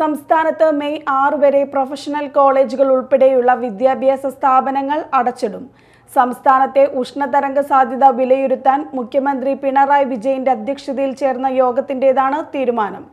സംസ്ഥാനത്ത് മെയ് ആറ് വരെ പ്രൊഫഷണൽ കോളേജുകൾ ഉൾപ്പെടെയുള്ള വിദ്യാഭ്യാസ സ്ഥാപനങ്ങൾ അടച്ചിടും. സംസ്ഥാനത്തെ ഉഷ്ണതരംഗ സാധ്യത വിലയിരുത്താൻ മുഖ്യമന്ത്രി പിണറായി വിജയന്റെ അധ്യക്ഷതയിൽ ചേർന്ന യോഗത്തിന്റെതാണ് തീരുമാനം.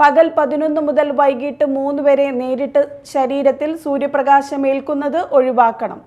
പകൽ പതിനൊന്ന് മുതൽ വൈകിട്ട് മൂന്ന് വരെ നേരിട്ട് ശരീരത്തിൽ സൂര്യപ്രകാശം ഏൽക്കുന്നത് ഒഴിവാക്കണം.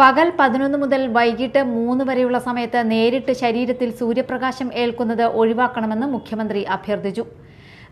പകൽ പതിനൊന്ന് മുതൽ വൈകിട്ട് മൂന്ന് വരെയുള്ള സമയത്ത് നേരിട്ട് ശരീരത്തിൽ സൂര്യപ്രകാശം ഏൽക്കുന്നത് ഒഴിവാക്കണമെന്ന് മുഖ്യമന്ത്രി അഭ്യർത്ഥിച്ചു.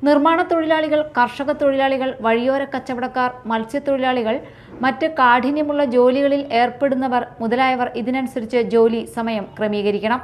നിർമ്മാണ തൊഴിലാളികൾ കർഷക തൊഴിലാളികൾ വഴിയോര കച്ചവടക്കാർ മത്സ്യത്തൊഴിലാളികൾ മറ്റ് കാഠിന്യമുള്ള ജോലികളിൽ ഏർപ്പെടുന്നവർ മുതലായവർ ഇതിനനുസരിച്ച് ജോലി സമയം ക്രമീകരിക്കണം.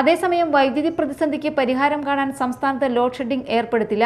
അതേസമയം വൈദ്യുതി പ്രതിസന്ധിക്ക് പരിഹാരം കാണാൻ സംസ്ഥാനത്ത് ലോഡ് ഷെഡിംഗ് ഏർപ്പെടുത്തില്ല.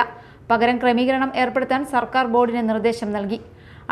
പകരം ക്രമീകരണം ഏർപ്പെടുത്താൻ സർക്കാർ ബോർഡിന് നിർദ്ദേശം നൽകി.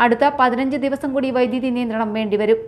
അടുത്ത പതിനഞ്ച് ദിവസം കൂടി വൈദ്യുതി നിയന്ത്രണം വേണ്ടിവരും.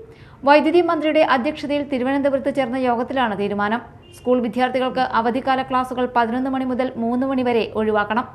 വൈദ്യുതി മന്ത്രിയുടെ അധ്യക്ഷതയിൽ തിരുവനന്തപുരത്ത് ചേർന്ന യോഗത്തിലാണ് തീരുമാനം. സ്കൂൾ വിദ്യാർത്ഥികൾക്ക് അവധിക്കാല ക്ലാസുകൾ പതിനൊന്ന് മണി മുതൽ മൂന്ന് മണി വരെ ഒഴിവാക്കണം.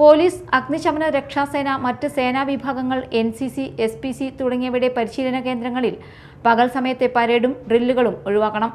പോലീസ് അഗ്നിശമന രക്ഷാസേന മറ്റ് സേനാ വിഭാഗങ്ങൾ N C C S P C തുടങ്ങിയവയുടെ പരിശീലന കേന്ദ്രങ്ങളിൽ പകൽ സമയത്തെ പരേഡും ഡ്രില്ലുകളും ഒഴിവാക്കണം.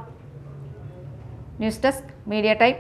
News desk media time.